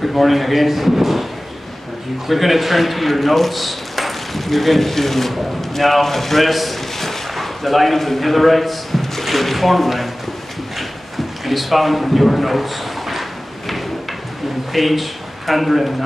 Good morning again. We're going to turn to your notes. We're going to now address the line of the Millerites, the reform line. It is found in your notes in page 109.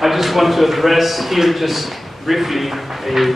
I just want to address here just briefly a,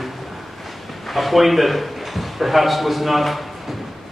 a point that perhaps was not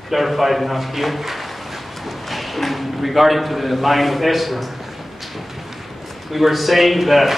clarified enough here regarding to the line of Ezra. We were saying that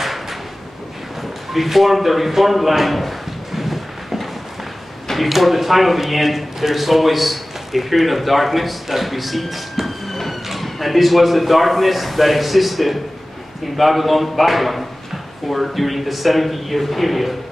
before the reform line, before the time of the end, there's always a period of darkness that precedes. And this was the darkness that existed in Babylon, Babylon for during the 70 year period.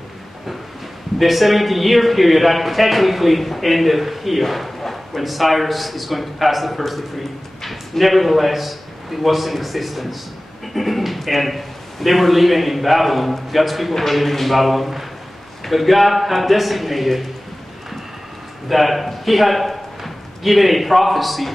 The 70 year period technically ended here when Cyrus is going to pass the first decree. Nevertheless, it was in existence. and they were living in Babylon. God's people were living in Babylon. But God had designated that He had given a prophecy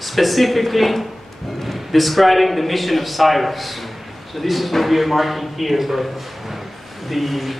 specifically describing the mission of Cyrus. So this is what we are marking here, that the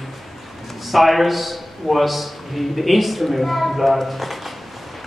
Cyrus was the, the instrument that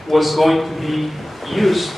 was going to be used.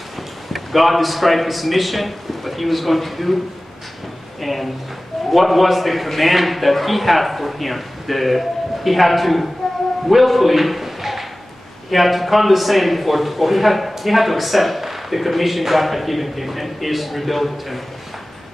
God described his mission, what he was going to do, and what was the command that he had for him. The, he had to willfully, he had to condescend, or, or he, had, he had to accept the commission God had given him and is rebuild the temple.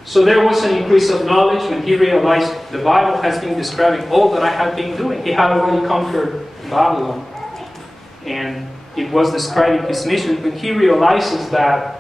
So there was an increase of knowledge when he realized the Bible has been describing all that I have been doing. He had already conquered Babylon. And it was describing his mission, when he realizes that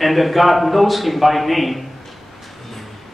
and that God knows him by name,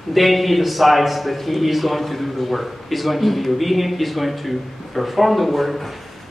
then he decides that he is going to do the work. He's going to be obedient, he's going to perform the work,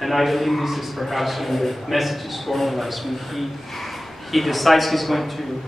and I believe this is perhaps when the message is formalized, when he, he decides he's going to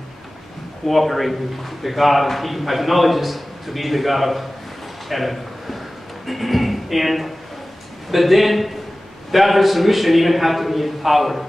cooperate with the God, and he acknowledges to be the God of heaven. and but then that resolution even had to be empowered.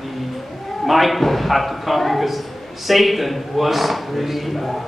The Michael had to come because Satan was really uh,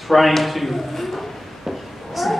trying to.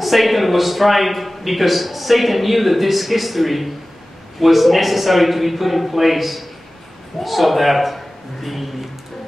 Satan was trying because Satan knew that this history was necessary to be put in place so that the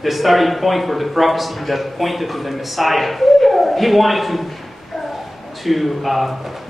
the starting point for the prophecy that pointed to the Messiah. He wanted to to uh,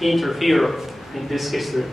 interfere in this history.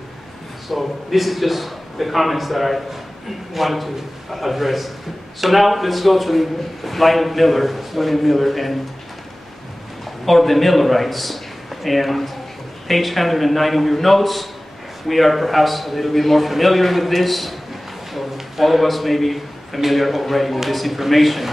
So this is just the comments that I wanted to address. So now let's go to William Miller, William Miller, and or the Millerites, and page 109 of your notes. We are perhaps a little bit more familiar with this. So all of us may be familiar already with this information.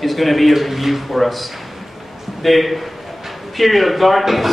It's going to be a review for us. The period of darkness,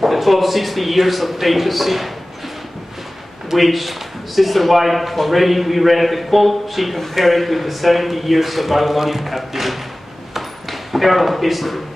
the 1260 years of papacy, which Sister White already we read the quote, she compared it with the 70 years of Babylonian captivity. Parallel history.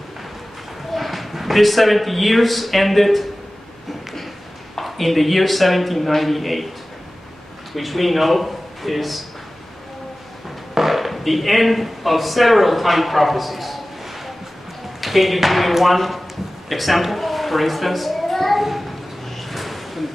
This 70 years ended in the year 1798, which we know is the end of several time prophecies. Can you give me one example, for instance?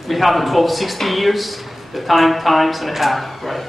we have the 1260 years, the time times and a half, right?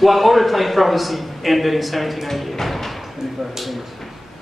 What other time prophecy ended in 1798?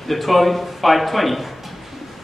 The 12520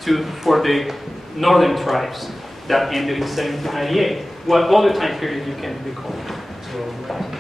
to, for the northern tribes that ended in 1798. What other time period you can recall?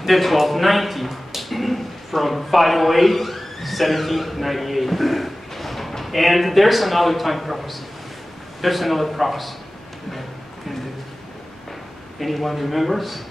The 1290 from 508 1798. And there's another time prophecy. There's another prophecy. Anyone remembers?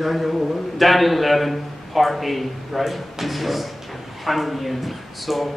Daniel 11. Daniel 11, part A, right? This is end. So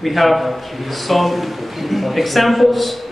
we have some examples.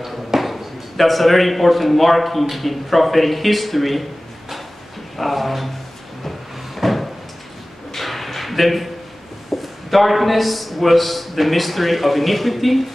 That's a very important mark in, in prophetic history. Um, the darkness was the mystery of iniquity,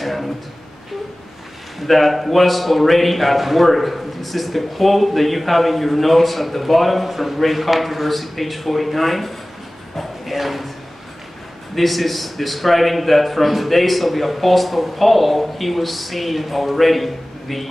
and that was already at work This is the quote that you have in your notes at the bottom from Great Controversy, page 49. And this is describing that from the days of the Apostle Paul, he was seeing already the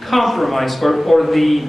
compromise or, or the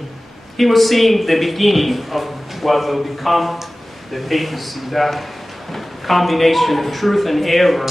he was seeing the beginning of what will become the papacy, that combination of truth and error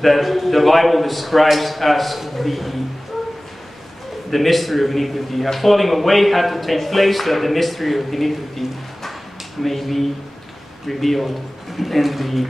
that the Bible describes as the, the mystery of iniquity. A falling away had to take place that the mystery of iniquity may be revealed in the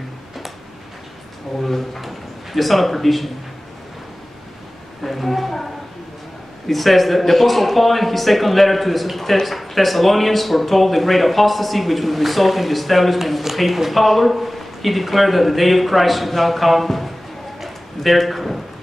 or the son of perdition. And it says that the Apostle Paul, in his second letter to the Thessalonians, foretold the great apostasy which would result in the establishment of the papal power. He declared that the day of Christ should not come. There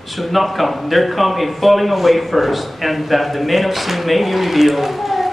should not come. There come a falling away first, and that the man of sin may be revealed,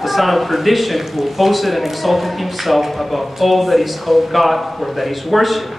the son of perdition, who opposed and exalted himself above all that is called God or that is worshipped,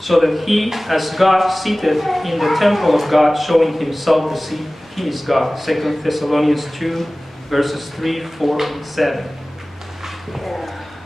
so that he, as God, seated in the temple of God, showing himself to seat he is God. 2 Thessalonians 2, verses 3, 4, and 7.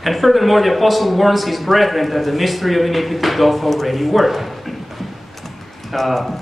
And furthermore, the apostle warns his brethren that the mystery of iniquity doth already work. Uh,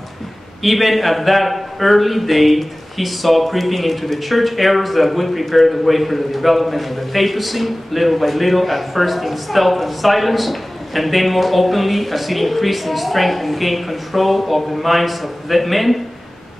even at that early date, he saw creeping into the church errors that would prepare the way for the development of the papacy, little by little, at first in stealth and silence, and then more openly as it increased in strength and gained control of the minds of the men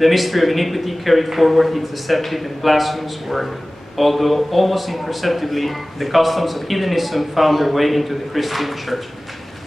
the mystery of iniquity carried forward its deceptive and blasphemous work, although almost imperceptibly the customs of heathenism found their way into the Christian church.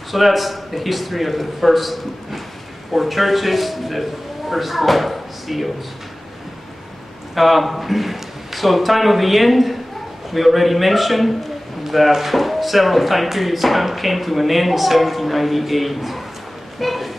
So that's the history of the first four churches, the seals. Um, so, time of the end, we already mentioned that several time periods came to an end in 1798.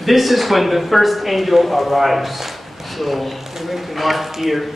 This is when the first angel arrives. So we're going to mark here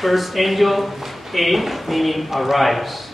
first angel A, meaning arrives.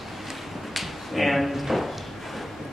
And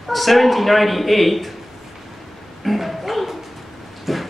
1798,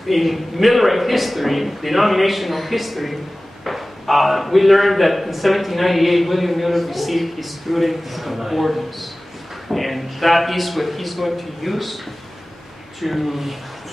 in Millerite history, denominational history, uh, we learned that in 1798 William Miller received his student concordance. And that is what he's going to use to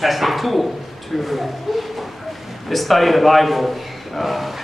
as a tool to study the Bible. Uh,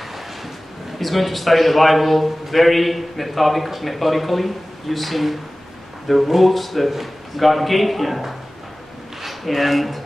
he's going to study the Bible very methodic, methodically, using the rules that God gave him. And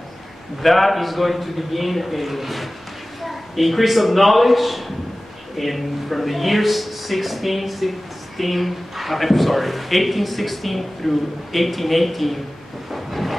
that is going to begin a increase of knowledge in from the years 16, 16 uh, I'm sorry, 1816 through 1818.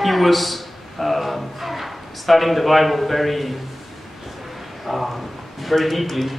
He was uh, studying the Bible very um, very deeply.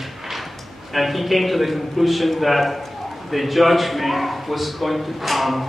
And he came to the conclusion that the judgment was going to come,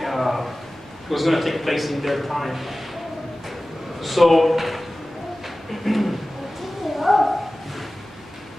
uh, was going to take place in their time. So,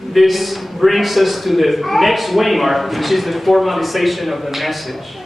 this brings us to the next waymark, which is the formalization of the message.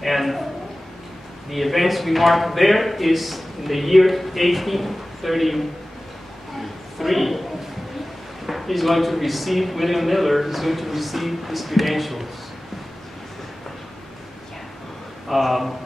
And the events we mark there is in the year 1833. he's going to receive, William Miller is going to receive his credentials. Um,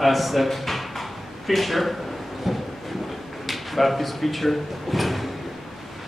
as a preacher, Baptist preacher.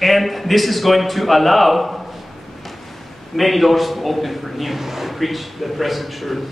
And this is going to allow many doors to open for him to preach the present truth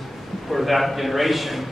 for that generation.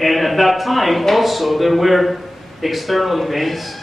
And at that time also there were external events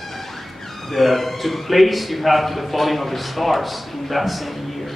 that took place, you have the falling of the stars in that same year.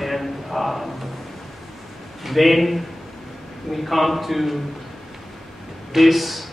And um, then we come to this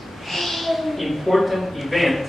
important event,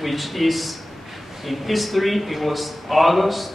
which is in history, it was August,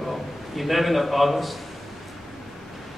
well, 11th of August,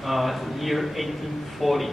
uh, year 1840.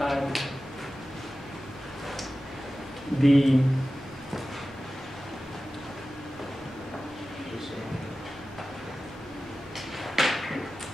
And the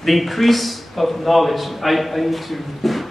the increase of knowledge, I, I need to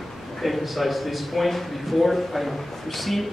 emphasize this point before I proceed.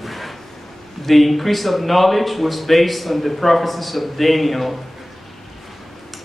the increase of knowledge was based on the prophecies of Daniel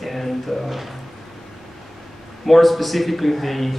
and uh, more specifically the,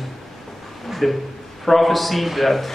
the prophecy that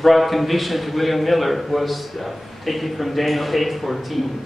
brought conviction to William Miller was uh, taken from Daniel 8:14,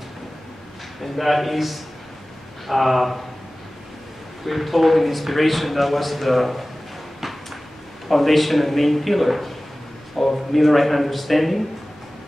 and that is uh, we're told in inspiration that was the foundation and main pillar of Millerite understanding.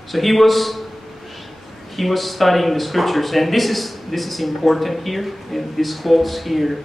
So he was he was studying the scriptures, and this is this is important here. And these quotes here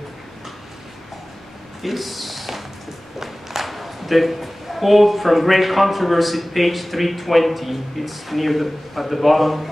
is the quote from Great Controversy, page 320. It's near the at the bottom.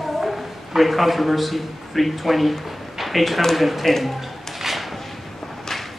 Great Controversy, 320, page 110.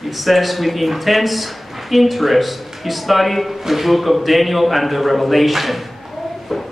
It says, with intense interest, he studied the book of Daniel and the Revelation,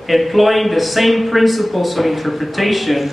employing the same principles of interpretation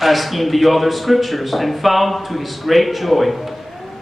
as in the other scriptures, and found to his great joy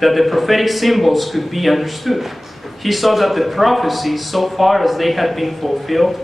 that the prophetic symbols could be understood. He saw that the prophecies, so far as they had been fulfilled,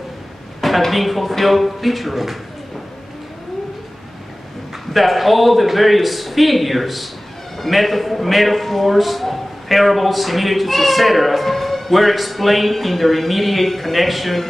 had been fulfilled literally. That all the various figures, metaphors, parables, similitudes, etc., were explained in their immediate connection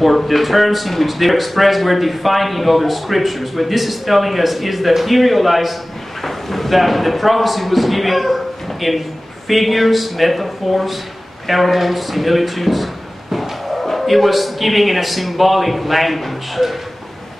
or the terms in which they're expressed were defined in other scriptures. What this is telling us is that he realized that the prophecy was given in figures, metaphors, parables, similitudes. It was given in a symbolic language.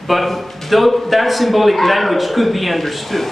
But that symbolic language could be understood.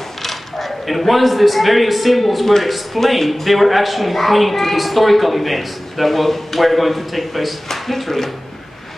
And once these various symbols were explained, they were actually pointing to historical events that were, going to take place literally.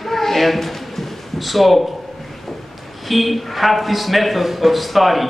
And so he had this method of study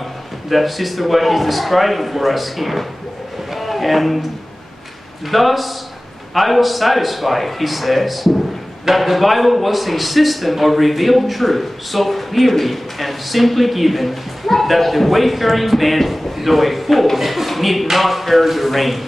that Sister White is describing for us here. And thus, I was satisfied, he says, that the Bible was a system of revealed truth so clearly and simply given that the wayfaring man, though a fool, need not bear the rein.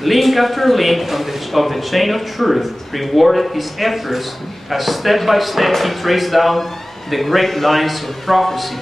Link after link of the, of the chain of truth rewarded his efforts as step by step he traced down the great lines of prophecy.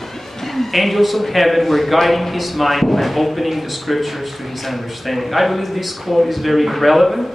Angels of heaven were guiding his mind and opening the scriptures to his understanding. I believe this quote is very relevant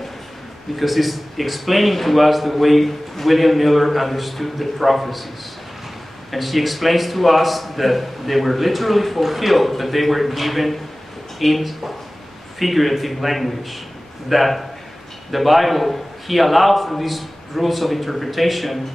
because it's explaining to us the way William Miller understood the prophecies. And she explains to us that they were literally fulfilled, but they were given in figurative language. That the Bible, he allowed through these rules of interpretation,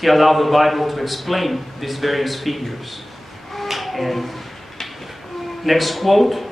he allowed the Bible to explain these various figures. And next quote,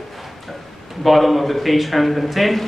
bottom of the page 110,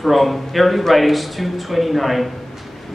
from Early Writings 2.29.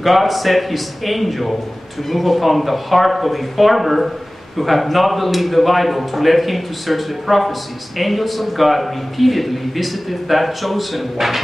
God set his angel to move upon the heart of a farmer who had not believed the Bible to let him to search the prophecies. Angels of God repeatedly visited that chosen one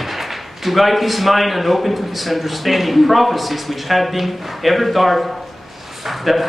to guide his mind and open to his understanding prophecies which had been ever dark that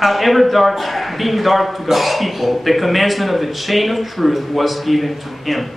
had ever dark being dark to God's people, the commencement of the chain of truth was given to him.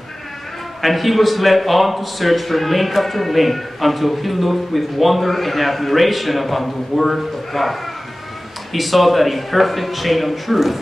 And he was led on to search for link after link until he looked with wonder and admiration upon the Word of God he saw that a perfect chain of truth,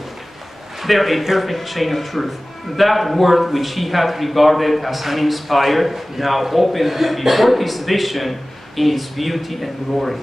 there a perfect chain of truth, that word which he had regarded as uninspired, now opened before his vision in its beauty and glory.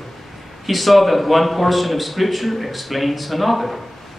He saw that one portion of Scripture explains another,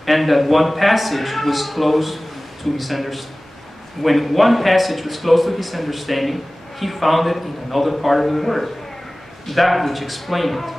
and that one passage was close to his understanding. When one passage was close to his understanding, he found it in another part of the Word, that which explained it.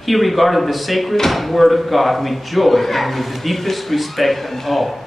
He regarded the sacred Word of God with joy and with the deepest respect and awe.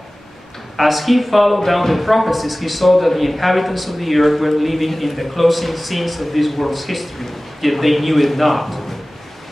As he followed down the prophecies, he saw that the inhabitants of the earth were living in the closing scenes of this world's history, yet they knew it not.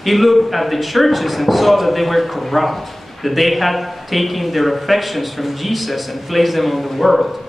He looked at the churches and saw that they were corrupt, that they had taken their affections from Jesus and placed them on the world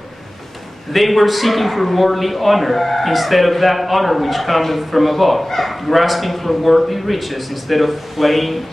they were seeking for worldly honor instead of that honor which cometh from above, grasping for worldly riches instead of laying,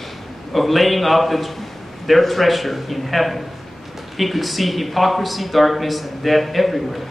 of laying up the, their treasure in heaven. He could see hypocrisy, darkness, and death everywhere.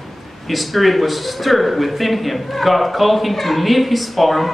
His spirit was stirred within him. God called him to leave his farm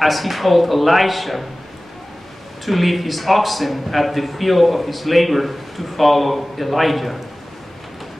as he called Elisha to leave his oxen at the field of his labor to follow Elijah.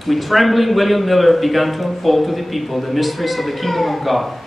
With trembling, William Miller began to unfold to the people the mysteries of the kingdom of God,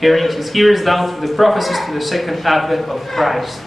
carrying his hearers down through the prophecies to the second advent of Christ.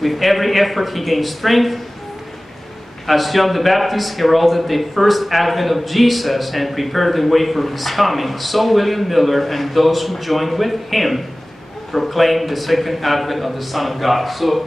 With every effort, he gained strength. As John the Baptist heralded the first advent of Jesus and prepared the way for his coming, so William Miller and those who joined with him proclaimed the second advent of the Son of God. So,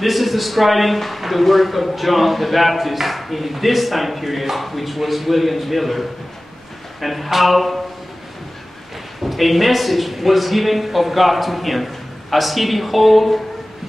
this is describing the work of John the Baptist in this time period, which was William Miller, and how a message was given of God to him as he behold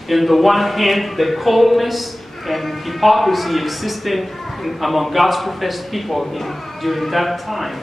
in the one hand the coldness and hypocrisy existing in, among God's professed people in, during that time.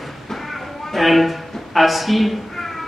And as he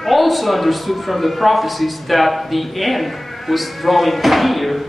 also understood from the prophecies that the end was drawing near,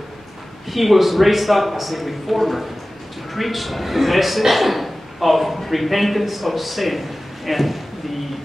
he was raised up as a reformer to preach the message of repentance of sin and the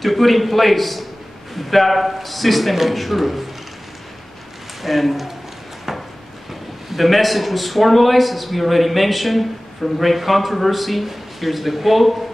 to put in place that system of truth. And the message was formalized, as we already mentioned, from great controversy. Here's the quote,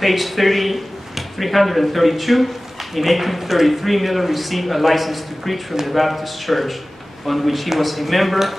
page 30, 332. In 1833, Miller received a license to preach from the Baptist Church, on which he was a member.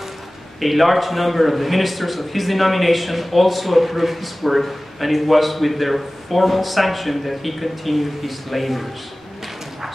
A large number of the ministers of his denomination also approved his work, and it was with their formal sanction that he continued his labors.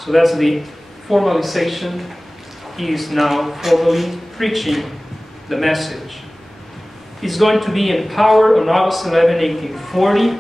So that's the formalization. He is now formally preaching the message. He's going to be in power on August 11, 1840.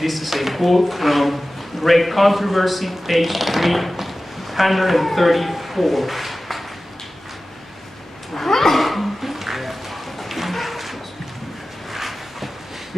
This is a quote from Great Controversy, page 334.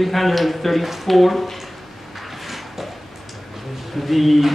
Three hundred and thirty-four. The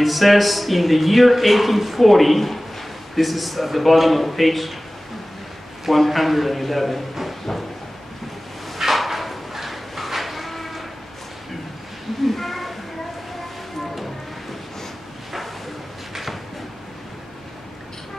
It says in the year 1840, this is at the bottom of page 111.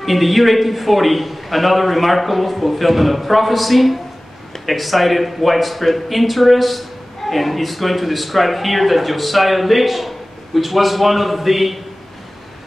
In the year 1840, another remarkable fulfillment of prophecy excited widespread interest, and it's going to describe here that Josiah Litch, which was one of the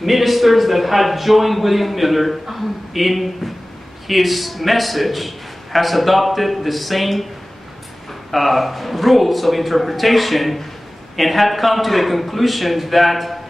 ministers that had joined William Miller in his message, has adopted the same uh, rules of interpretation and had come to the conclusion that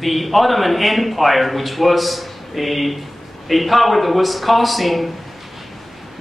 the Ottoman Empire, which was a, a power that was causing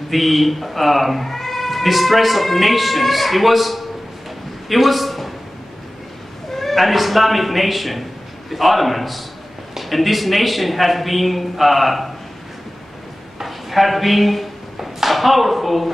the um, distress of nations, it was, it was an Islamic nation, the Ottomans, and this nation had been uh, had been a powerful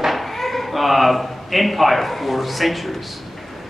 uh, empire for centuries,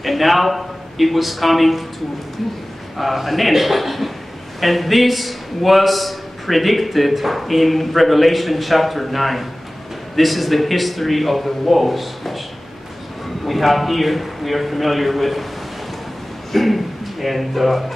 and now it was coming to uh, an end. And this was predicted in Revelation chapter 9. This is the history of the woes, which we have here, we are familiar with. and uh,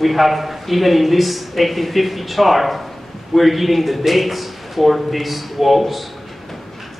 we have, even in this 1850 chart, we're giving the dates for these woes.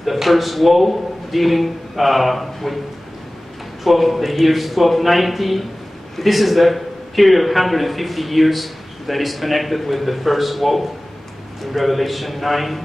The first woe dealing uh, with 12, the years 1290. This is the period of 150 years that is connected with the first woe in Revelation 9.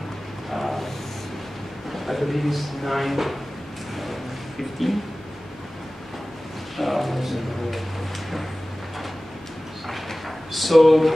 Uh, I believe it's 9 uh, 15. Uh, so.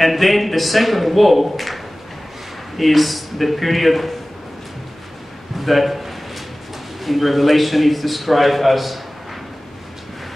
And then the second woe is the period that in Revelation is described as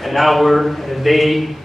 an hour, and a day,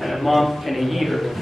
and a month, and a year.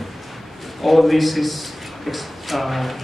All of this is uh,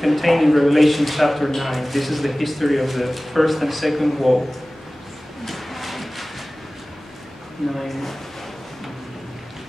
contained in Revelation chapter 9. This is the history of the first and second woe. 9.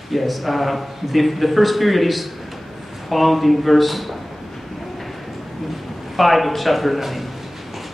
Yes, uh, the, the first period is found in verse 5 of chapter 9.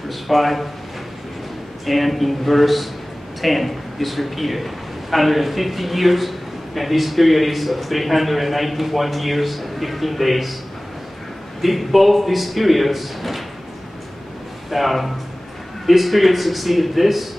Verse 5 and in verse 10. is repeated. 150 years, and this period is of 391 years and 15 days. Did both these periods, um, this period succeeded this,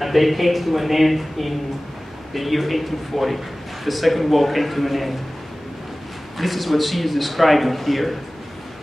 and they came to an end in the year 1840. The Second War came to an end. This is what she is describing here.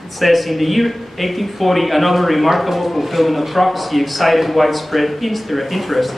It says, in the year 1840, another remarkable fulfillment of prophecy excited widespread interest.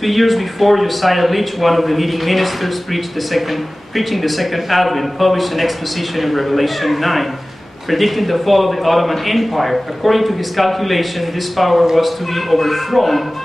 Two years before, Josiah Litch, one of the leading ministers preached the second, preaching the second advent, published an exposition in Revelation 9, predicting the fall of the Ottoman Empire. According to his calculation, this power was to be overthrown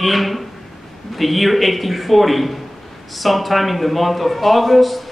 in the year 1840, sometime in the month of August,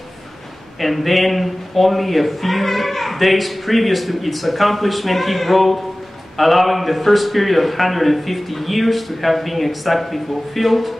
and then only a few days previous to its accomplishment, he wrote, allowing the first period of 150 years to have been exactly fulfilled.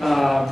Uh,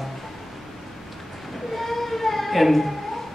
and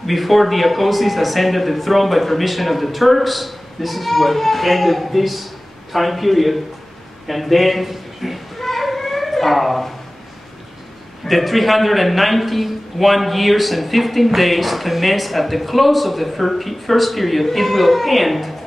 before Deacozes ascended the throne by permission of the Turks, this is what ended this time period. And then uh, the 391 years and 15 days commence at the close of the first period. It will end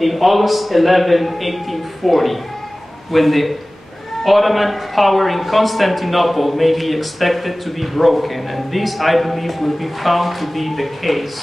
in August 11, 1840, when the Ottoman power in Constantinople may be expected to be broken. And this, I believe, will be found to be the case.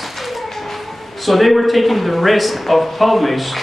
So they were taking the risk of publish,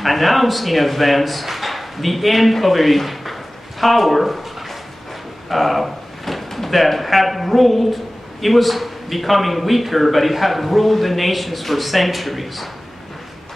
announce in advance the end of a power uh, that had ruled, it was becoming weaker, but it had ruled the nations for centuries.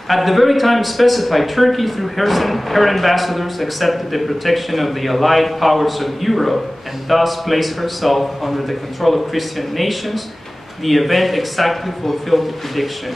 At the very time specified, Turkey, through her, ambassadors, accepted the protection of the allied powers of Europe and thus placed herself under the control of Christian nations. The event exactly fulfilled the prediction.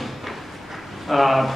Uh,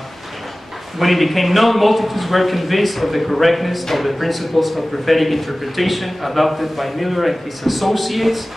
when it became known, multitudes were convinced of the correctness of the principles of prophetic interpretation adopted by Miller and his associates,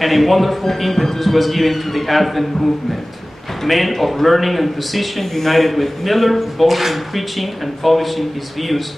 and a wonderful impetus was given to the Advent movement. Men of learning and position united with Miller, both in preaching and publishing his views.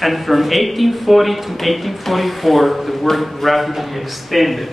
And from 1840 to 1844, the work rapidly extended.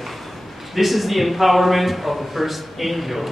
This is the empowerment of the first angel.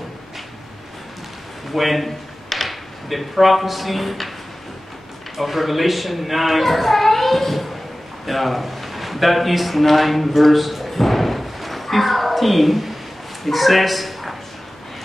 When the prophecy of Revelation 9, uh, that is 9 verse 15, it says,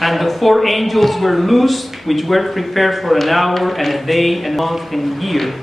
And the four angels were loosed, which were prepared for an hour and a day and a month and a year.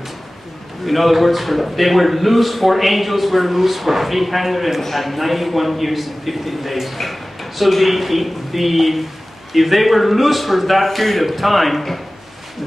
In other words, for, they were loose, four angels were loose for 391 years and 15 days. So the, the, if they were loose for that period of time,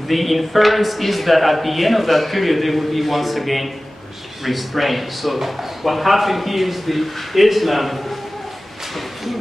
the inference is that at the end of that period they would be once again restrained. So what happened here is the Islam,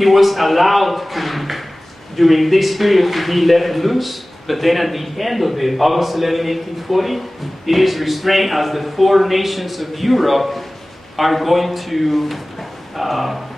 it was allowed to, during this period to be let loose, but then at the end of it, August 11, 1840, it is restrained as the four nations of Europe are going to, uh,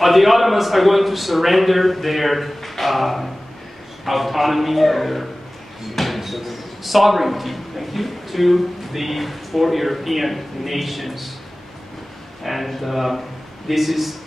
uh, the Ottomans are going to surrender their uh, autonomy or their sovereignty, thank you, to the four European nations. And uh, this is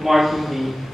marking the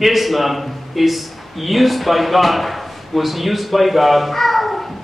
Islam is used by God, was used by God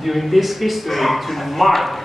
during this history to mark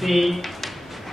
the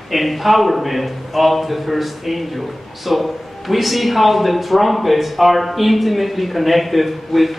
empowerment of the first angel. So we see how the trumpets are intimately connected with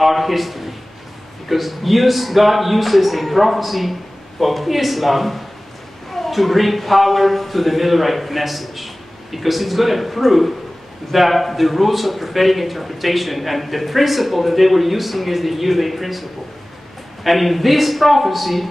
our history. Because use, God uses a prophecy of Islam to bring power to the Millerite message. Because it's going to prove that the rules of prophetic interpretation and the principle that they were using is the yearly principle. And in this prophecy,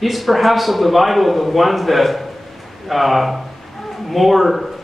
it's perhaps of the Bible the one that uh, more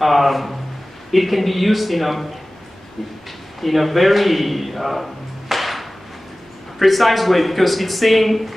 um, it can be used in a in a very uh, precise way because it's saying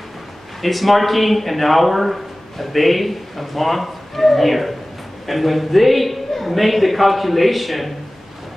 it's marking an hour, a day, a month, a year. And when they made the calculation,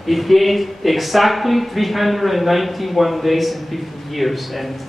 it gave exactly 391 days and 50 years. And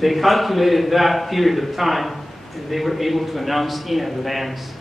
they calculated that period of time and they were able to announce in advance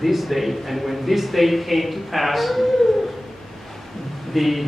this date, and when this date came to pass, the,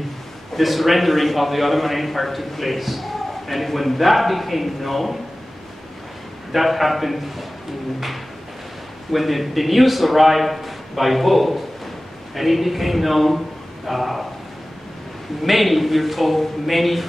the surrendering of the Ottoman Empire took place. And when that became known, that happened in, when the, the news arrived by boat, and it became known, uh, many, we're told, many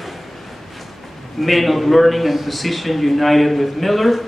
men of learning and position united with Miller,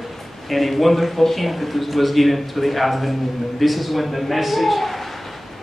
and a wonderful impetus was given to the Advent movement. This is when the message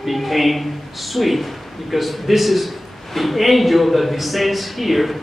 became sweet, because this is the angel that descends here.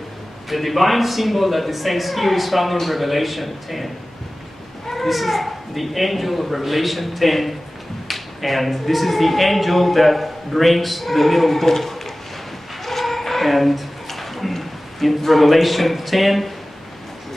The divine symbol that descends here is found in Revelation 10. This is the angel of Revelation 10, and this is the angel that brings the little book. And in Revelation 10,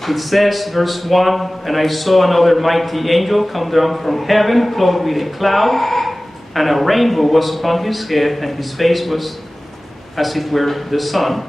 it says, verse 1 And I saw another mighty angel come down from heaven, clothed with a cloud, and a rainbow was upon his head, and his face was as it were the sun,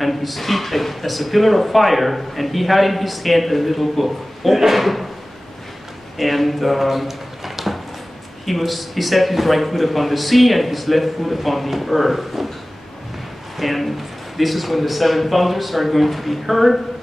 and his feet as a pillar of fire, and he had in his hand a little book open. And um, he, was, he set his right foot upon the sea, and his left foot upon the earth. And this is when the seven thunders are going to be heard.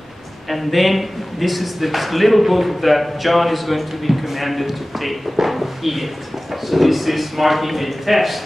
And then this is the little book that John is going to be commanded to take eat it. So this is marking a test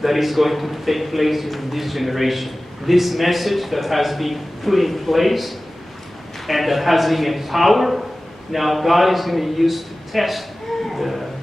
that is going to take place in this generation. This message that has been put in place and that has been empowered, now God is going to use to test the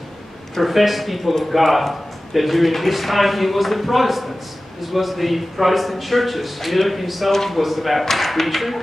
professed people of God that during this time it was the Protestants. This was the Protestant churches. Miller himself was a Baptist preacher,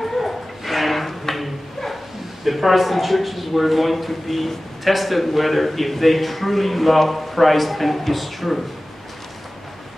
and the, the Protestant churches were going to be tested whether if they truly love Christ and His truth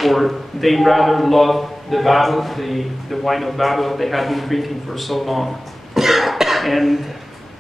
or they rather love the Bible, the, the wine of Babylon they had been drinking for so long. And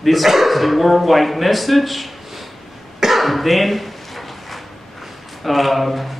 this is a worldwide message. And then uh,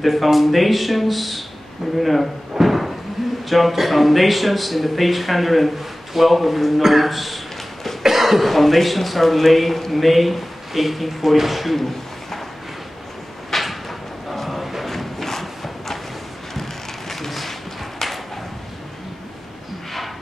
the foundations, we're going to jump to foundations in the page 112 of your notes. foundations are laid May 1842.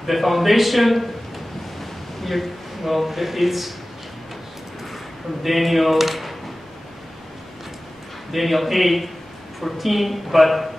The foundation, well, it's from Daniel, Daniel 8, 14, but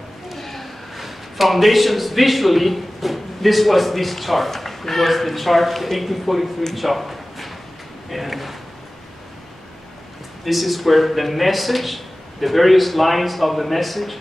foundations visually, this was this chart. It was the chart, the 1843 chart. And this is where the message, the various lines of the message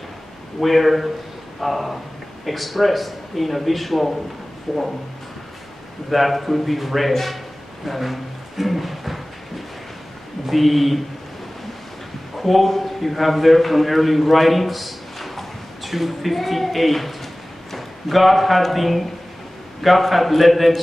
were uh, expressed in a visual form that could be read. Um, the quote you have there from early writings 258 God had been God had led them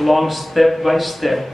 along step by step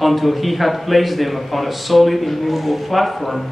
until he had placed them upon a solid immovable platform.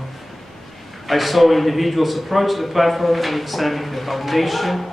I saw individuals approach the platform and examine the foundation.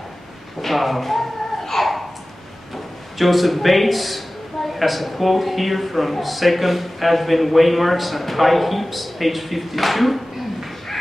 Uh, Joseph Bates has a quote here from Second Advent Waymarks and High Heaps, page 52.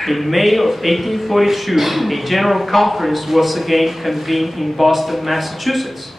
In May of 1842, a general conference was again convened in Boston, Massachusetts.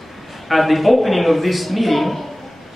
At the opening of this meeting,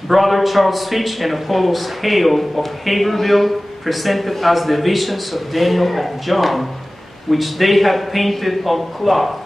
Brother Charles Fitch and Apollos Hale of Haverhill presented us the visions of Daniel and John, which they had painted on cloth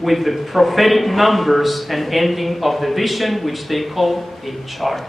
with the prophetic numbers and ending of the vision, which they call a chart.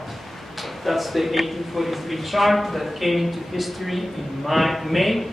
That's the 1843 chart that came into history in May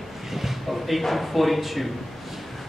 of 1842.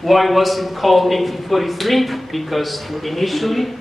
Why was it called 1843? Because initially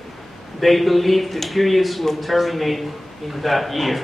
they believed the periods will terminate in that year.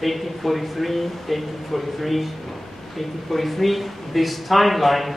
1843, 1843, 1843, this timeline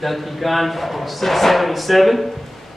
that began from 677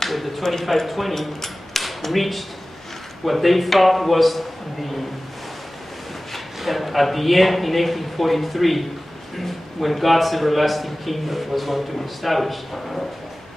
with the 2520 reached what they thought was the at the end in 1843 when God's everlasting kingdom was going to be established.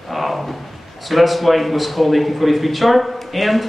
Um, so that's why it was called 1843 chart and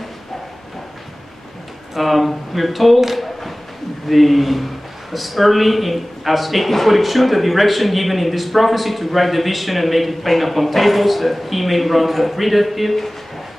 um, we're told the as early in, as 1842, the direction given in this prophecy to write the vision and make it plain upon tables that he may run that readeth it,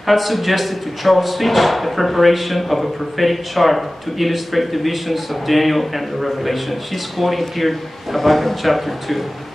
had suggested to Charles Fitch the preparation of a prophetic chart to illustrate the visions of Daniel and the Revelation. She's quoting here Habakkuk chapter 2.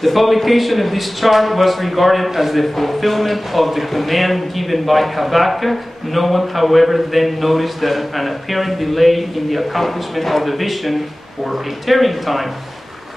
The publication of this chart was regarded as the fulfillment of the command given by Habakkuk. No one, however, then noticed that an apparent delay in the accomplishment of the vision, or a tarrying time,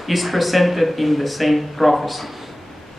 is presented in the same prophecy.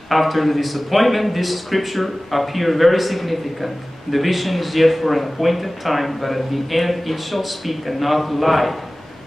After the disappointment, this scripture appeared very significant. The vision is yet for an appointed time, but at the end it shall speak and not lie.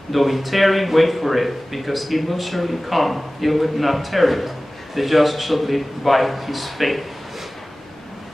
Though it tarry, wait for it, because it will surely come. It will not tarry. The just shall live by his faith.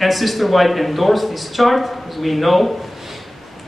And Sister White endorsed this chart. As we know,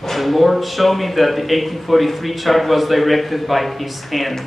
the Lord showed me that the 1843 chart was directed by his hand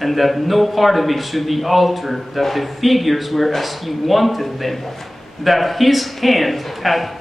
and that no part of it should be altered, that the figures were as he wanted them, that his hand had,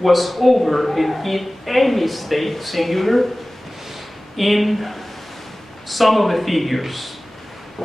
was over in, in any state, singular, in some of the figures,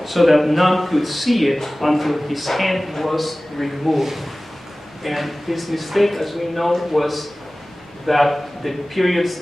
so that none could see it until his hand was removed. And his mistake, as we know, was that the periods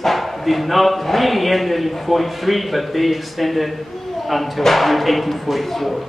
did not really end in 43, but they extended until 1844.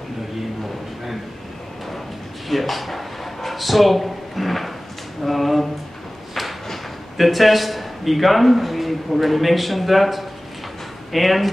Yes. So, um, the test began, we already mentioned that, and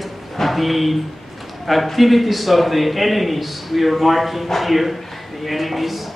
the activities of the enemies we are marking here, the enemies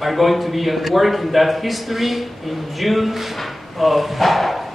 are going to be at work in that history in June of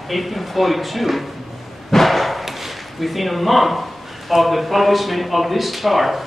1842. Within a month, of the publishment of this chart,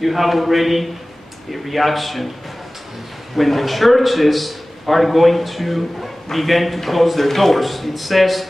you have already a reaction. When the churches are going to begin to close their doors, it says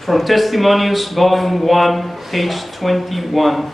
from Testimonies, Volume 1, page 21.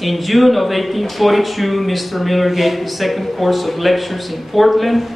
In June of 1842, Mr. Miller gave his second course of lectures in Portland.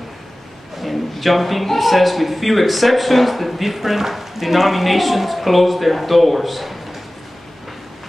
And jumping, says, with few exceptions, the different denominations closed their doors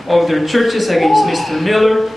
of their churches against Mr. Miller.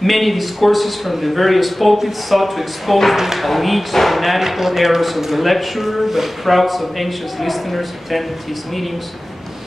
Many discourses from the various pulpits sought to expose the alleged fanatical errors of the lecturer, but crowds of anxious listeners attended his meetings,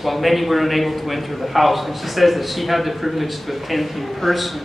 while many were unable to enter the house. And she says that she had the privilege to attend in person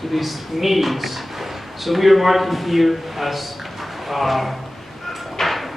to these meetings. So we are marking here as uh,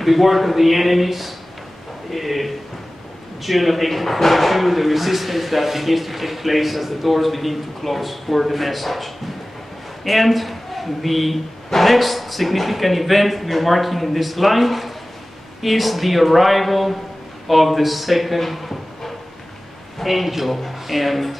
the work of the enemies. Uh, June of 1842, the resistance that begins to take place as the doors begin to close for the message. And the next significant event we're marking in this line is the arrival of the second angel and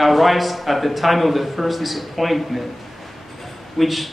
arrives at the time of the first disappointment, which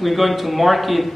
we're going to mark it,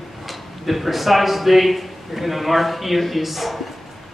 the precise date we're going to mark here is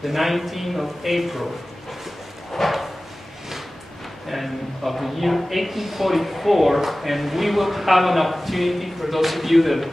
the 19th of April and of the year 1844 and we will have an opportunity for those of you that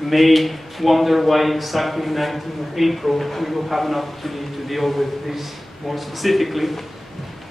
may wonder why exactly 19th of April we will have an opportunity to deal with this more specifically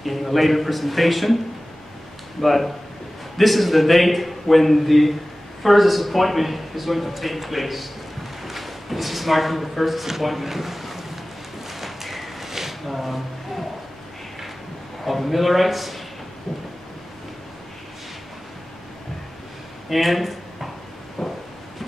in a later presentation. But this is the date when the first disappointment is going to take place. This is marking the first disappointment um, of the Millerites. And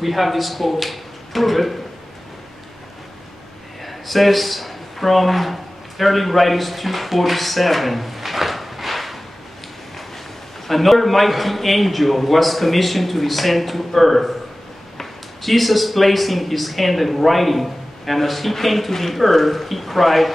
we have this quote prove it. it says from early writings 247 Another mighty angel was commissioned to descend to earth. Jesus placing his hand in writing, and as he came to the earth, he cried,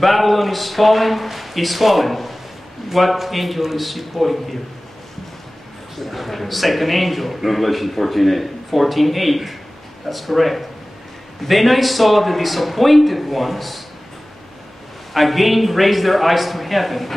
Babylon is fallen, is fallen. What angel is she quoting here? Second angel. Revelation 14.8. 14.8. That's correct. Then I saw the disappointed ones again raise their eyes to heaven,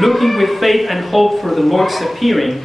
looking with faith and hope for the Lord's appearing,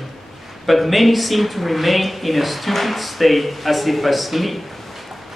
but many seem to remain in a stupid state as if asleep.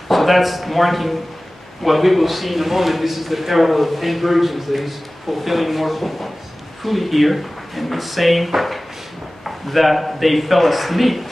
So that's marking what we will see in a moment, this is the parable of ten virgins that is fulfilling more fully here, and it's saying that they fell asleep.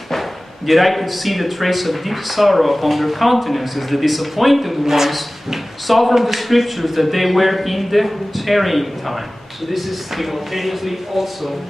Yet I could see the trace of deep sorrow upon their countenances. The disappointed ones saw from the scriptures that they were in the tarrying time. So this is simultaneously also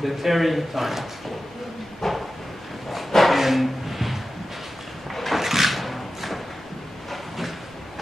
the tarrying time. And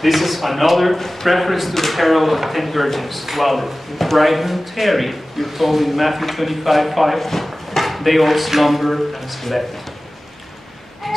this is another reference to the parable of ten virgins. While the bridegroom tarried, you're told in Matthew 25 5, they all slumbered and slept.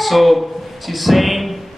So she's saying,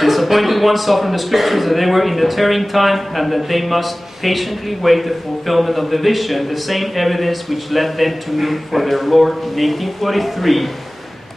disappointed ones saw from the scriptures that they were in the tarrying time and that they must patiently wait the fulfillment of the vision, the same evidence which led them to meet for their Lord in 1843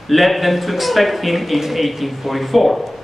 led them to expect him in 1844.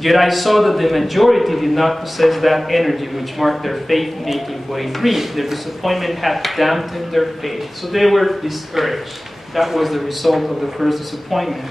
Yet I saw that the majority did not possess that energy which marked their faith in 1843. Their disappointment had dampened their faith, so they were discouraged. That was the result of the first disappointment.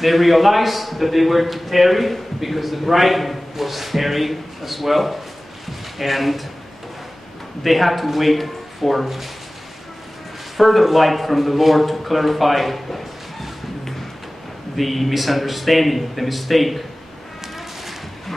They realized that they were to tarry because the bridegroom was tarrying as well, and they had to wait for further light from the Lord to clarify the misunderstanding, the mistake.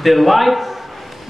The light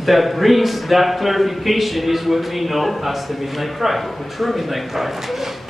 that brings that clarification is what we know as the midnight cry, the true midnight cry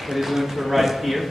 that is going to arrive here.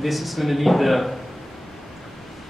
This is going to be the,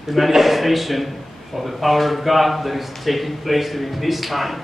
the manifestation of the power of God that is taking place during this time.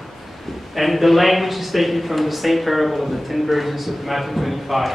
And the language is taken from the same parable of the ten virgins of Matthew 25.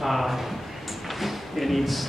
Uh, and it's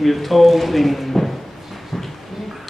we're told in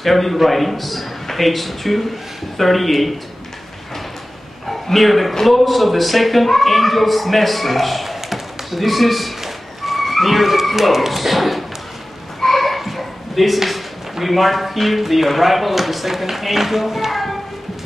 early writings, page 238, near the close of the second angel's message. So this is near the close. This is we mark here the arrival of the second angel,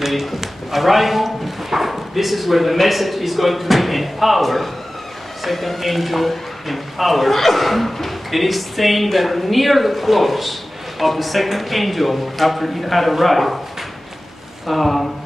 the arrival. This is where the message is going to be in power. Second angel in power. It is saying that near the close of the second angel, after it had arrived, um,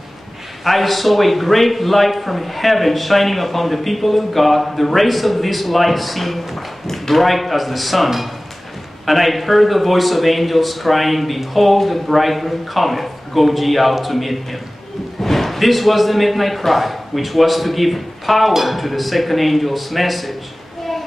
I saw a great light from heaven shining upon the people of God. The rays of this light seemed bright as the sun and I heard the voice of angels crying, Behold, the bridegroom cometh, go ye out to meet him. This was the midnight cry, which was to give power to the second angel's message.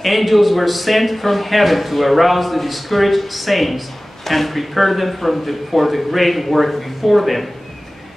Angels were sent from heaven to arouse the discouraged saints and prepare them the, for the great work before them.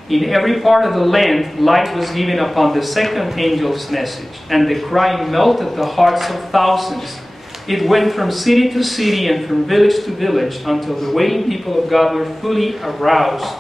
In every part of the land, light was given upon the second angel's message, and the cry melted the hearts of thousands it went from city to city and from village to village until the waiting people of God were fully aroused.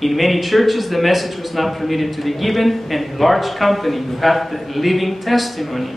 In many churches, the message was not permitted to be given, and a large company who had the living testimony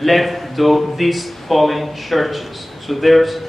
left though these fallen churches. So there's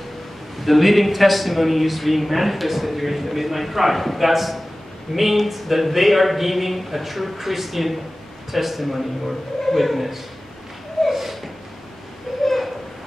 the living testimony is being manifested during the midnight cry. That means that they are giving a true Christian testimony or witness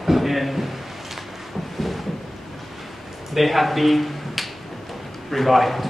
and they have been revived.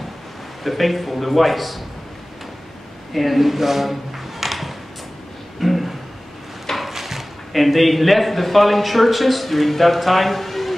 The faithful, the wise. And um, and they left the fallen churches during that time.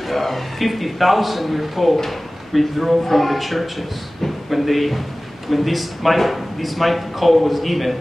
Uh, 50,000, we're told, withdrew from the churches when they when this mighty, this mighty call was given.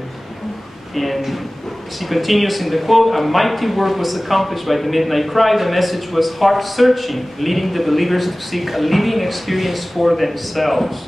And she continues in the quote, a mighty work was accomplished by the midnight cry. The message was heart searching, leading the believers to seek a living experience for themselves.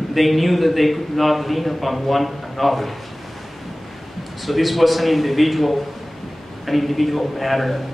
They knew that they could not lean upon one another. So this was an individual, an individual matter,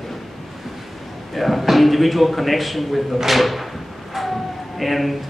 yeah, an individual connection with the Lord. And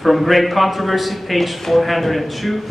from Great Controversy, page 402.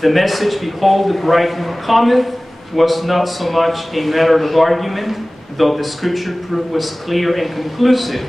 The message, Behold, the bridegroom cometh, was not so much a matter of argument, though the scripture proof was clear and conclusive.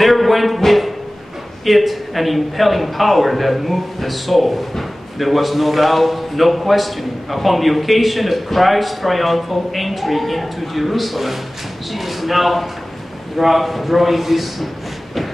There went with it an impelling power that moved the soul. There was no doubt, no questioning. Upon the occasion of Christ's triumphal entry into Jerusalem, she is now draw, drawing this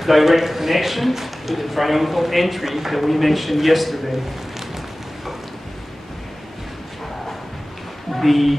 direct connection to the triumphal entry that we mentioned yesterday. The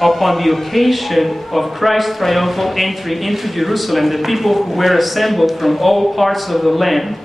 upon the occasion of Christ's triumphal entry into Jerusalem, the people who were assembled from all parts of the land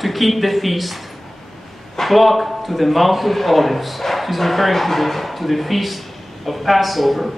to keep the feast flocked to the Mount of Olives. She's referring to the, to the feast of Passover.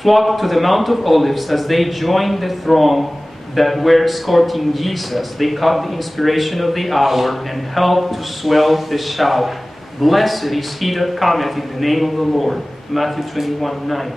Flocked to the Mount of Olives as they joined the throng that were escorting Jesus. They caught the inspiration of the hour and helped to swell the shout. Blessed is he that cometh in the name of the Lord. Matthew 21 9.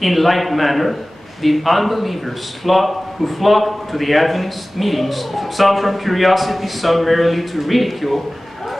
In like manner, the unbelievers flock, who flock to the Adventist meetings, some from curiosity, some merely to ridicule,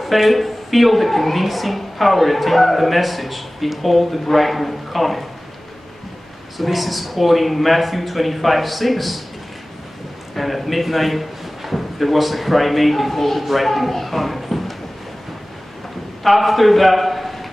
feel the convincing power attending the message Behold, the bridegroom cometh. So this is quoting Matthew 25 6. And at midnight, there was a cry made, Behold, the bridegroom cometh. After that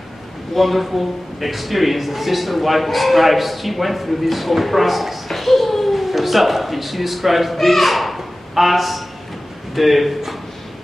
wonderful experience that Sister White describes, she went through this whole process herself, and she describes this as the,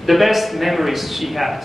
the best memories she had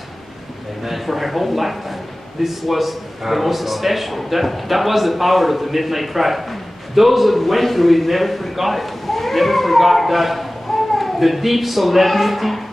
Amen. for her whole lifetime. This was the most special. That, that was the power of the midnight cry. Those that went through it never forgot it. Never forgot that the deep solemnity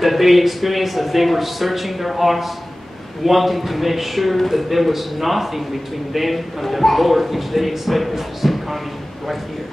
that they experienced as they were searching their hearts wanting to make sure that there was nothing between them and their Lord, which they expected to see coming right here.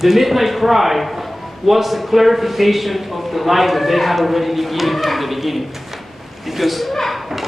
The midnight cry was a clarification of the light that they had already been given from the beginning. Because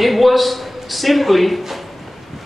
it was simply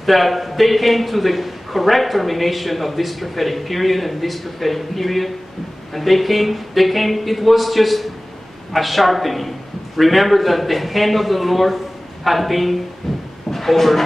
that they came to the correct termination of this prophetic period and this prophetic period. And they came, they came, it was just a sharpening. Remember that the hand of the Lord had been over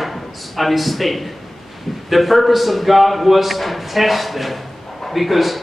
a mistake. The purpose of God was to test them because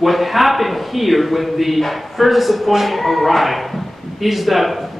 what happened here when the first disappointment arrived is that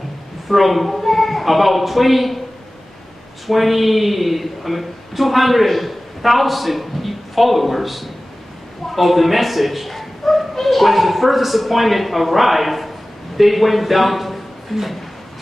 from about 20, 20 I mean, 200,000 followers of the message, when the first disappointment arrived, they went down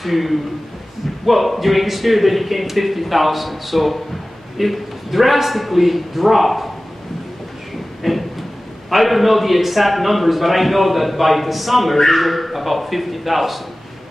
to well, during this period they became 50,000. So it drastically dropped. And I don't know the exact numbers, but I know that by the summer there were about 50,000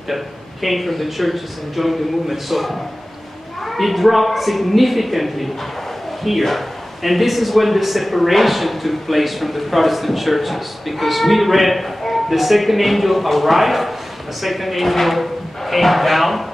that came from the churches and joined the movement. So it dropped significantly here. And this is when the separation took place from the Protestant churches, because we read the second angel arrived, the second angel came down,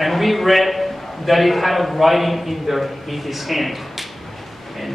and we read that it had a writing in, their, in his hand. And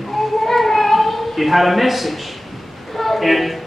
it had a message. And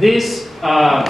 this uh,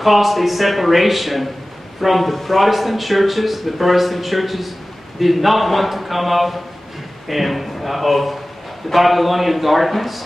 caused a separation from the Protestant churches. The Protestant churches did not want to come out and, uh, of the Babylonian darkness.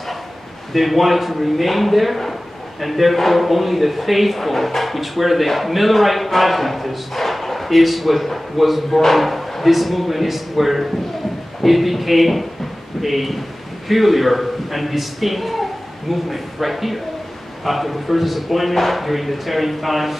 They wanted to remain there, and therefore only the faithful, which were the Millerite Adventists, is what was born, this movement is where it became a peculiar and distinct movement right here. After the first disappointment, during the tarrying time,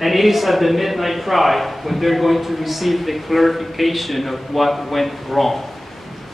and it is at the midnight cry when they're going to receive the clarification of what went wrong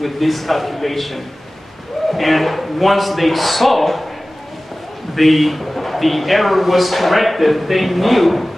with this calculation. And once they saw the, the error was corrected, they knew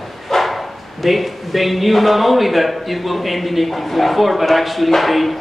they, they knew not only that it will end in 1844, but actually they,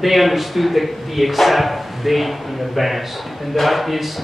they understood the, the exact date in advance. And that is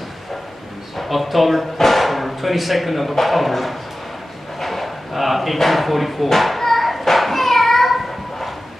October, or 22nd of October, uh, 1844.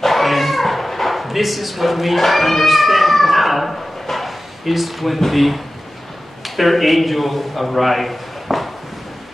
And this is what we understand now is when the third angel arrived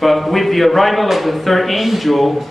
but with the arrival of the third angel,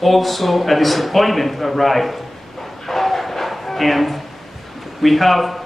also a disappointment arrived. And we have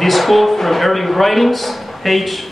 this quote from early writings, page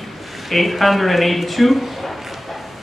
882,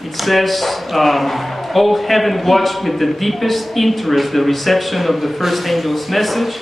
it says, um, All heaven watched with the deepest interest the reception of the first angel's message,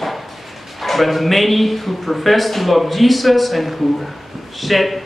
but many who professed to love Jesus and who shed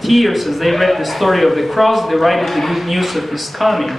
tears as they read the story of the cross derided the good news of his coming.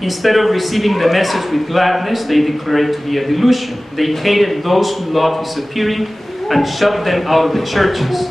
Instead of receiving the message with gladness, they declared it to be a delusion. They hated those who loved his appearing and shut them out of the churches.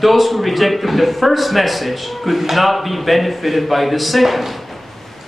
Those who rejected the first message could not be benefited by the second.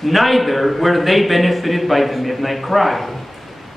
Neither were they benefited by the midnight cry,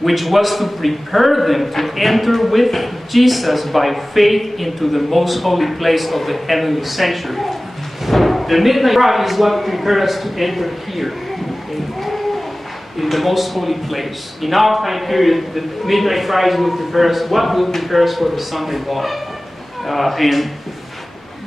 which was to prepare them to enter with Jesus by faith into the most holy place of the heavenly sanctuary. The midnight cry is what prepared us to enter here, in, in the most holy place. In our time period, the midnight cries will prepare us. What will prepare us for the Sunday law? Uh, and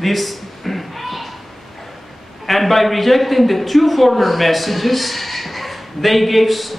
this, and by rejecting the two former messages, they gave,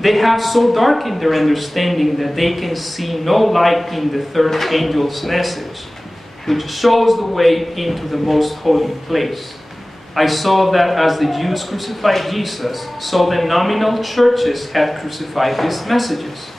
they have so darkened their understanding that they can see no light in the third angel's message, which shows the way into the most holy place. I saw that as the Jews crucified Jesus, so the nominal churches had crucified these messages.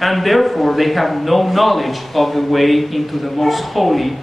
And therefore they have no knowledge of the way into the most holy,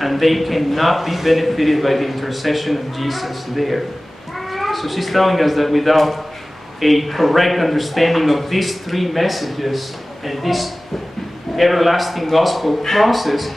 and they cannot be benefited by the intercession of Jesus there. So she's telling us that without a correct understanding of these three messages and this everlasting gospel process,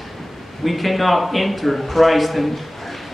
we cannot enter Christ and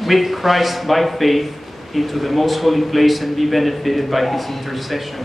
with Christ by faith into the most holy place and be benefited by his intercession.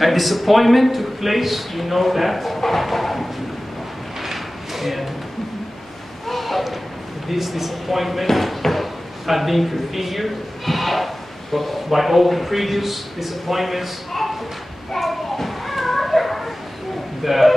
A disappointment took place, you know that. And this disappointment had been prefigured by all the previous disappointments that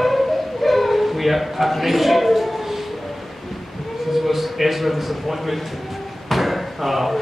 we have mentioned. This was Ezra's disappointment. Uh,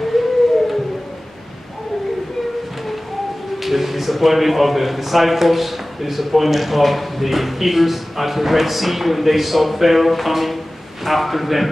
the disappointment of the disciples, the disappointment of the Hebrews at the Red Sea when they saw Pharaoh coming after them,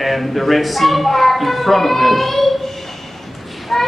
and the Red Sea in front of them.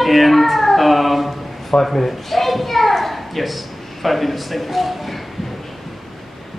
And um, Five minutes. Yes, five minutes, thank you.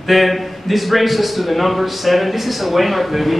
Then this brings us to the number seven. This is a waymark that we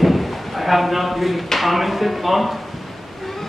I have not really commented on,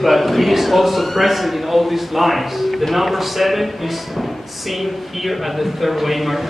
but it is also present in all these lines. The number seven is seen here at the third waymark.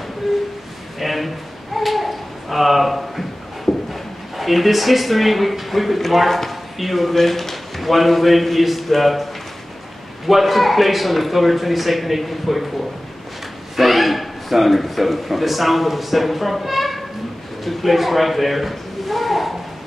And in this history, we, we could mark a few of them. One of them is the what took place on October 22nd, 1844. Sounding, sounding of the seventh The sound of the seventh trumpet took place right there.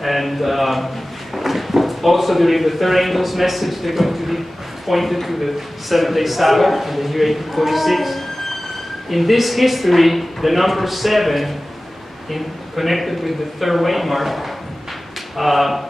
And um, also during the third angel's message, they're going to be pointed to the seventh day Sabbath in the year 1846. In this history, the number seven, in, connected with the third waymark, uh,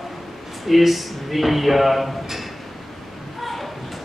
is the uh,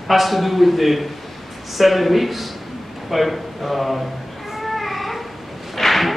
has to do with the seven weeks. Uh,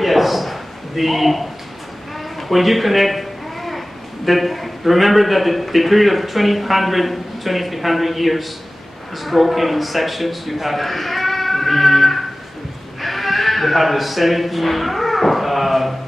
yes, the when you connect that remember that the, the period of 2000 2300 years is broken in sections you have the you have the 70 uh,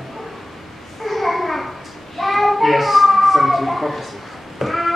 yes 17 prophecy.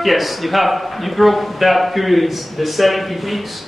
yes you have you broke that period it's the 70 weeks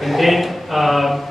and then uh,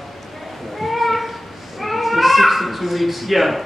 the 62 weeks yeah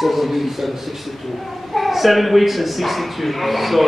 Seven weeks and 62. seven weeks and 62. So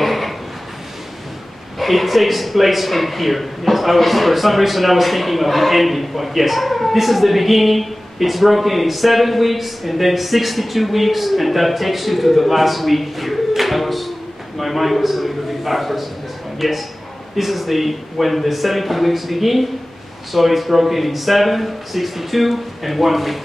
it takes place from here. Yes, I was for some reason I was thinking of the ending point. Yes, this is the beginning. It's broken in seven weeks and then 62 weeks, and that takes you to the last week here. I was my mind was a little bit backwards at this point. Yes, this is the when the 70 weeks begin. So it's broken in 7, 62, and one week,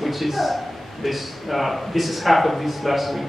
which is this. Uh, this is half of this last week.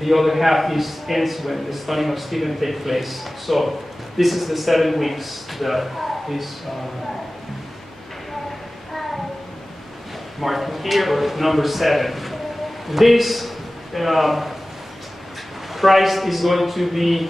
The other half is ends when the stoning of Stephen takes place. So this is the seven weeks that is uh, marked here, or number seven. This uh, Christ is going to be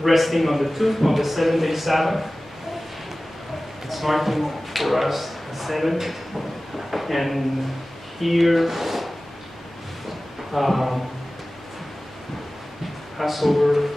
resting on the tomb on the seventh day Sabbath. It's marking for us the seventh. And here, um, Passover.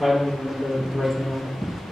I don't remember right now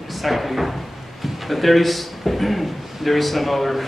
exactly, but there is there is another. uh,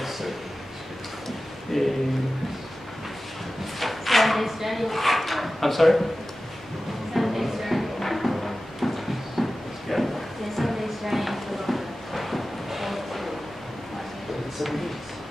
Sunday's journey. I'm sorry. Sunday's journey. Yeah. Yeah, Sunday's journey to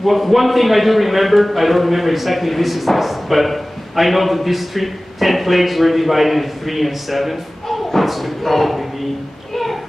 One thing I do remember, I don't remember exactly this is this, but I know that these three, 10 plagues were divided in three and seven. This could probably be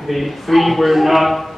the three were not.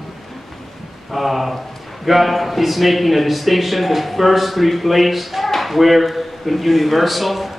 Uh, God is making a distinction. The first three plagues were universal,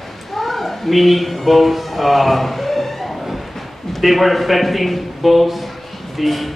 meaning both. Uh, they were affecting both the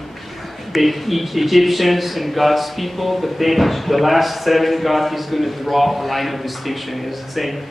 the Egyptians and God's people, but then the last seven, God is going to draw a line of distinction. Is saying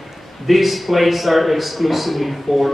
these places are exclusively for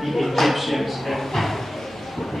the Egyptians, and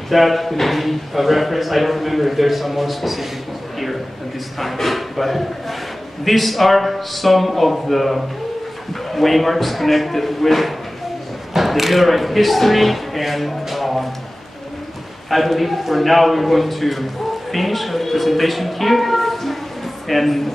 that could be a reference. I don't remember if there's some more specific here at this time, but these are some of the waymarks connected with the Millerite history, and um, I believe for now we're going to finish our presentation here. And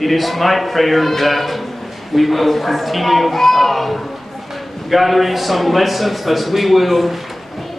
it is my prayer that we will continue uh, gathering some lessons as we will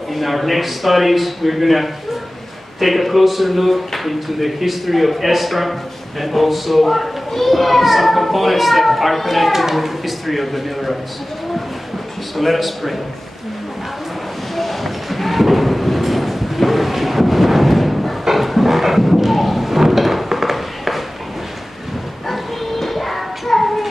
in our next studies. We're going to take a closer look into the history of Ezra and also uh, some components that are connected with the history of the Millerites. So let us pray.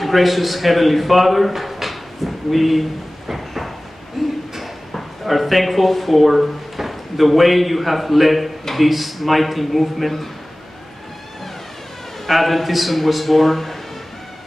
Gracious Heavenly Father, we are thankful for the way you have led this mighty movement. Adventism was born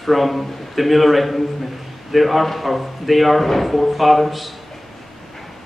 from the Millerite movement. They are our, they are our forefathers.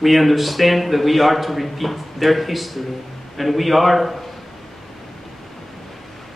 We understand that we are to repeat their history, and we are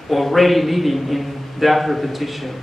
already living in that repetition.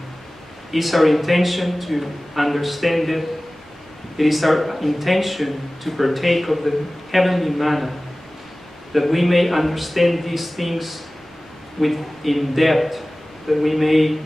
It's our intention to understand it. It is our intention to partake of the heavenly manna, that we may understand these things with in depth, that we may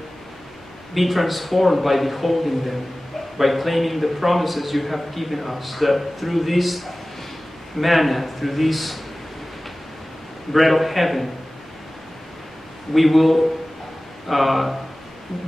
be transformed by beholding them, by claiming the promises you have given us, that through this manna, through this bread of heaven, we will uh,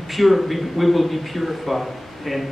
pure, we, we will be purified, and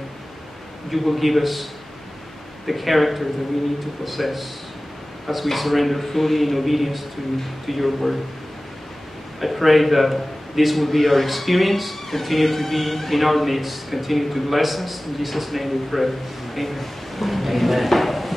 you will give us the character that we need to possess as we surrender fully in obedience to, to your word. I pray that this will be our experience, continue to be in our midst, continue to bless us. In Jesus' name we pray. Amen. Amen.